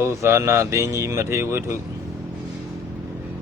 ဥဇာနာသင်္ကြီးမထေဝိထု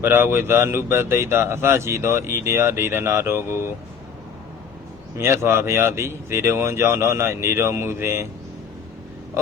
ပရဝိဇာနုပတိတအစရှိသောဤတရားဒေသနာတော်ကိုမြတ်စွာဘုရားသည်ဇေတဝန်ကျောင်းတော်၌နေတော်မူစဉ်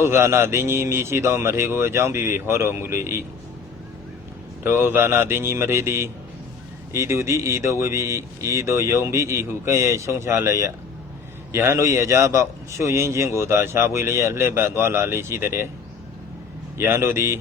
ဥဇာနာသင်္ကြီးမြည်ရှိသောမထေကိုအကြောင်းပြု၍ဟောတော်မူလေ၏ထိုဥဇာနာသင်္ကြီးမထေသည်ဤသူသည်ဤသို့ဝိပိဤသို့ယုံပြီးဤဟုကဲ့ရဲ့ရှုံချလျက်ယဟန်တို့၏အကြပေါက်ရှုရင်းချင်းကိုသာရှားပွေလျက်လှည့်ပတ်သွားလာလေရှိတဲ့ ယံတို့သည်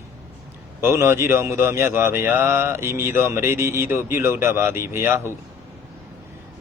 ဘုန်းတော်ကြည်တော်မူသောမြတ်စွာဘုရားဤမည်သောမရေတိဤသို့ပြုလုပ်တတ်ပါသည်ဘုရားဟု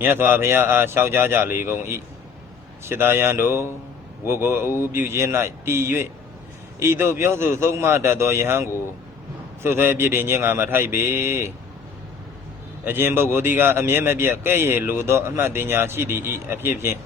မြတ်စွာဘုရားအားလျှောက်ကြားကြလေကုန်၏ရှစ်သာယံတို့ဝတ်ကိုအူပြုခြင်း၌တည်၍ဤသို့ပြောဆိုဆုံးမတတ်သောယဟန်ကိုဆွဆွဲပြစ်တင်ခြင်းကမထိုက်ပေအခြင်းပုဂ္ဂိုလ်သည်ကအမြဲမပြတ်ကဲ့ရဲ့လိုသောအမှတ်တင်ညာရှိသည်ဤအဖြစ်ဖြင့်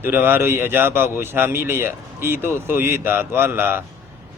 သူတစ်ပါးတို့၏အကြအပေါက်ကိုရှာမိလျက်ဤသို့ဆို၍သာသွာလာ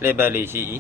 လှည့်ပတ်လေရှိ၏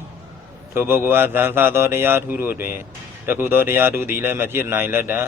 ထိုပုဂ္ဂိုလ်အားဇန်ဆသောတရားထူးတို့တွင်တခုသောတရားထူးသည်လည်းမဖြစ်နိုင်လက်တံ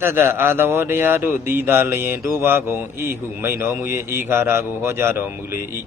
တတ္တအာသဝတရားတို့သည်သာလျင်တိုးပါကုန်ဤဟုမိန်တော်မူ၍ဤခါရာကိုဟောကြားတော်မူလေ၏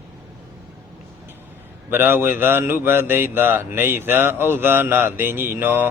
ပရဝေဇာနုပတိတနေသံဥဇာနာတင်ညိနော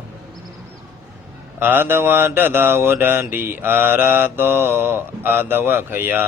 အာတဝတတ္တဝဒန္တိအာရသောအာတဝခယာ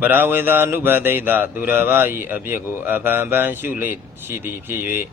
ပရဝေသာနုပတိတသူရဘာဤအပြစ်ကို အဖန်ပန်ရှုလေ့ရှိသည်ဖြစ်၍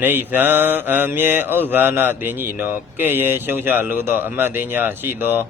နေသံအမြဲဥဇာနာတင်ညိနောကဲ့ရဲ့ရှုံးချလိုသော အမတ်တင်ညာရှိသော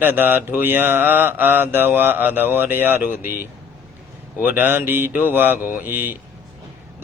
တတ္တထိုယံအာအာတဝအာတဝတရားတို့သည်ဝဒန္တိတိုးပါကုန်၏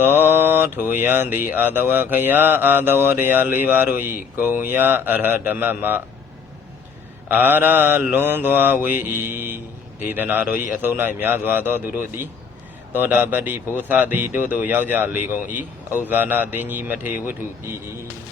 သောထိုယံသည်အာတဝခယာအာတဝတရား၄ပါးတို့၏ကုံယအရဟတမတ်မအာရလွန်သွားဝေ၏ ဒေသနာတော်၏အဆုံး၌များစွာသောသူတို့သည်သောတာပတ္တိဘုသသည်တို့သို့ရောက်ကြလေကုန်၏ဥဇာနာတင်ကြီးမထေဝတ္ထုပြီ၏